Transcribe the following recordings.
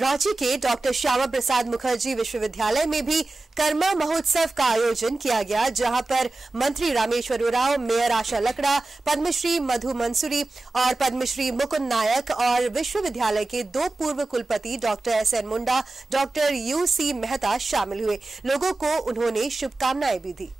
रांची के डॉक्टर श्यामा प्रसाद मुखर्जी विश्वविद्यालय में भी कर्मा महोत्सव का आयोजन किया गया, जहाँ पर मंत्री रामेश्वर उराव, मेयर आशा लकड़ा, पद्मश्री मधु मंसूरी और पद्मश्री मुकुंद नायक और विश्वविद्यालय के दो पूर्व कुलपति doctor S N Munda, doctor U C Mehta शामिल हुए। लोगों को उन्होंने शुभकामनाएँ भी दी।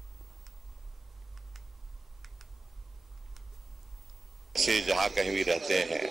से जहाँ कहीं भी रहते हैं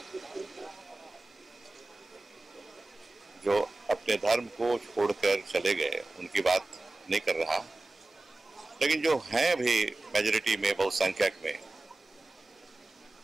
जो अपने धर्म को छोड़कर चले गए, उनकी बात नहीं कर रहा। लेकिन जो हैं भी मेजोरिटी में बहुसंख्यक में,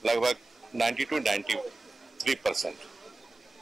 लगभग 90 टू 93 परसेंट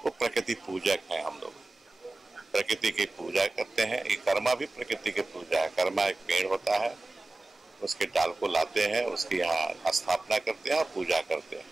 वो प्रकृति पूजक हैं हम लोग। प्रकृति की पूजा करते हैं, ये कर्मा भी प्रकृति की पूजा है। कर्मा एक पेड़ होता है, उसके डाल को लाते हैं, उसकी यहाँ स्थापना करते हैं और पूजा करते हैं।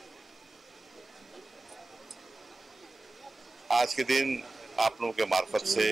आज के दिन आप लोगों के मार्फत से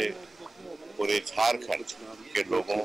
पूरे झारखंड के लोगों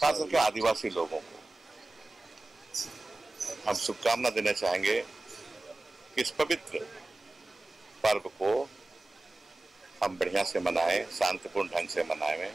खास करके आदिवासी लोगों को हम शुभकामना देना चाहेंगे कि इस पवित्र पर्व को हम बढ़िया से मनाएँ, शांतिपूर्ण ढंग से मनाएँ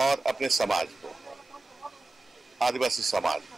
और अपने समाज को, आदिवासी समाज को